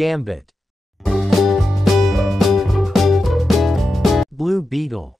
Gambit. Blue Beetle.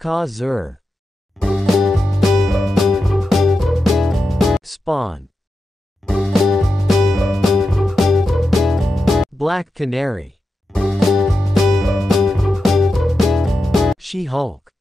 Ka-Zar. Spawn. Black Canary. She-Hulk.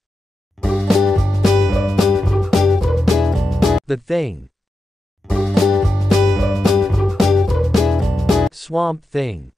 The Thing. Swamp Thing.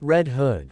Red Hood.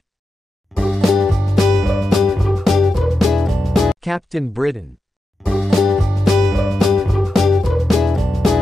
Captain Britain.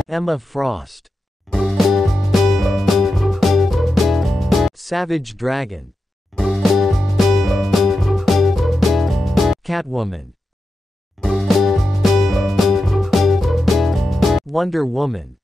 Emma Frost. Savage Dragon. Catwoman. Wonder Woman.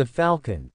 The Falcon.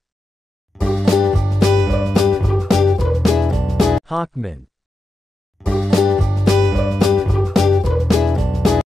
Hawkman.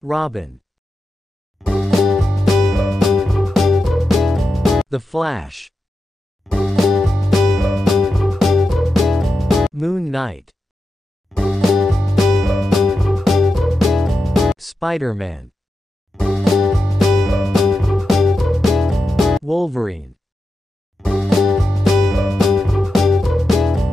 Robin. The Flash. Moon Knight. Spider-Man. Wolverine.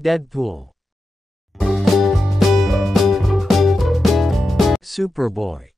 Deadpool. Superboy.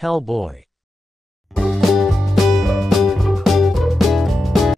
Hellboy.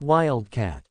Wildcat.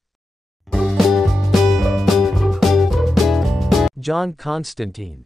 John Constantine.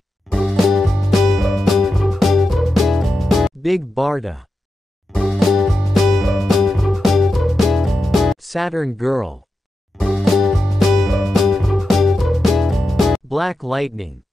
Big Barda. Saturn Girl. Black Lightning.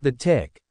The Tick.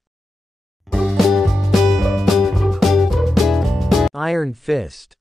Iron Fist.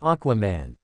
Aquaman.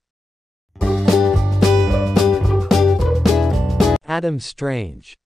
Adam Strange.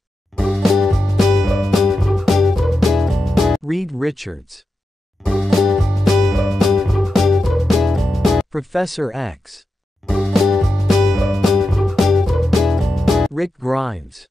Reed Richards. Professor X. Rick Grimes.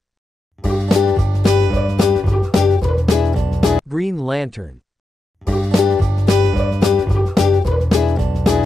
Green Lantern.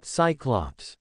Cyclops.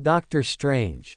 Doctor Strange.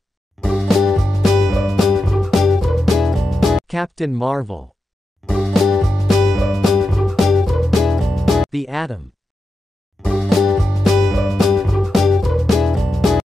Captain Marvel. The Atom.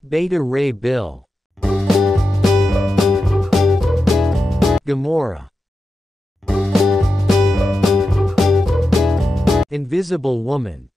Beta Ray Bill. Gamora. Invisible Woman.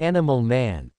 Animal Man.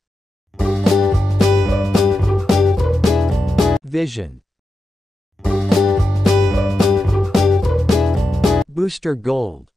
Vision. Booster Gold.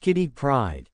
Kitty Pryde.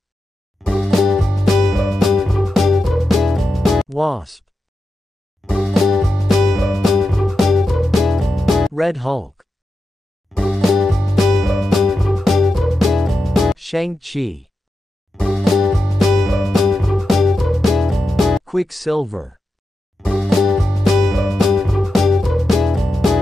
Wasp. Red Hulk. Shang-Chi. Quicksilver.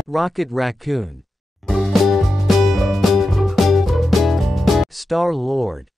Rocket Raccoon. Star-Lord.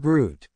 Groot.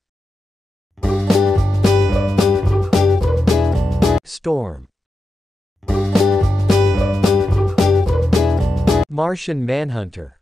Storm. Martian Manhunter.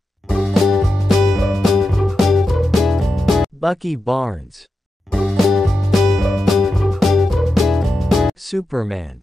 Bucky Barnes. Superman.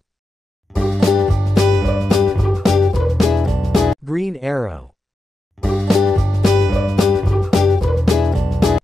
Green Arrow.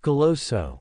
Coloso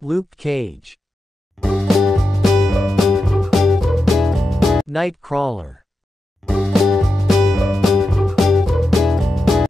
Luke Cage. Nightcrawler.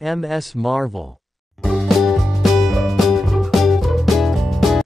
MS Marvel.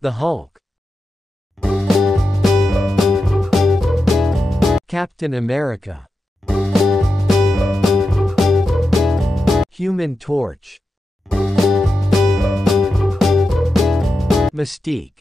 The Hulk. Captain America. Human Torch. Mystique.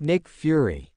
Nick Fury.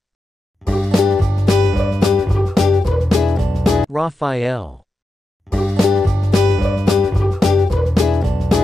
Raphael.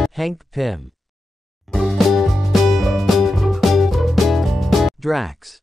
Hank Pym. Drax.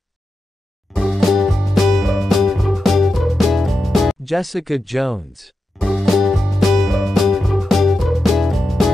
Jessica Jones.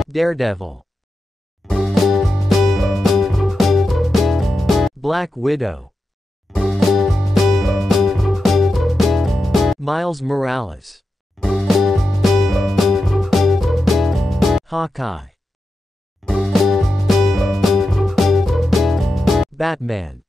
Daredevil. Black Widow. Miles Morales. Hawkeye. Batman.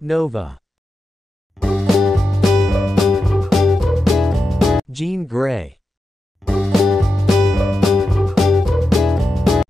Nova. Jean Grey.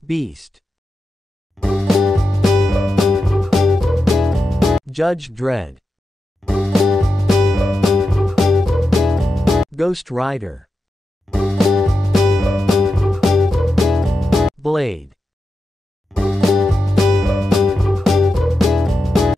Beast. Judge Dredd. Ghost Rider. Blade.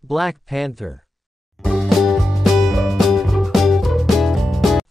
Black Panther.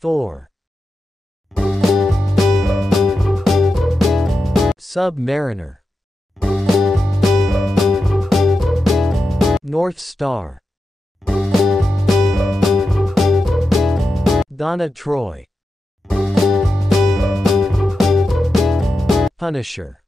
Thor. Submariner. North Star. Donna Troy. Punisher.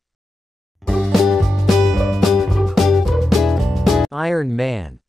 Iron Man.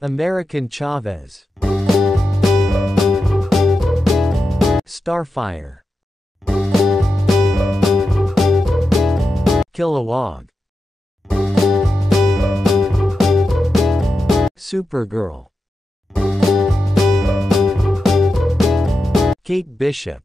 America Chavez. Starfire. Kilowog. Supergirl. Kate Bishop.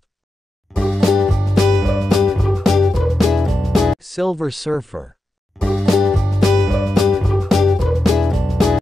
Silver Surfer.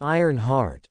Ironheart.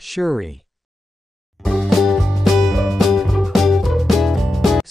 Shuri.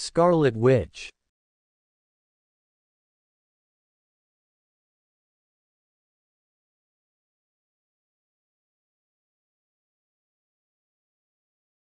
Scarlet Witch.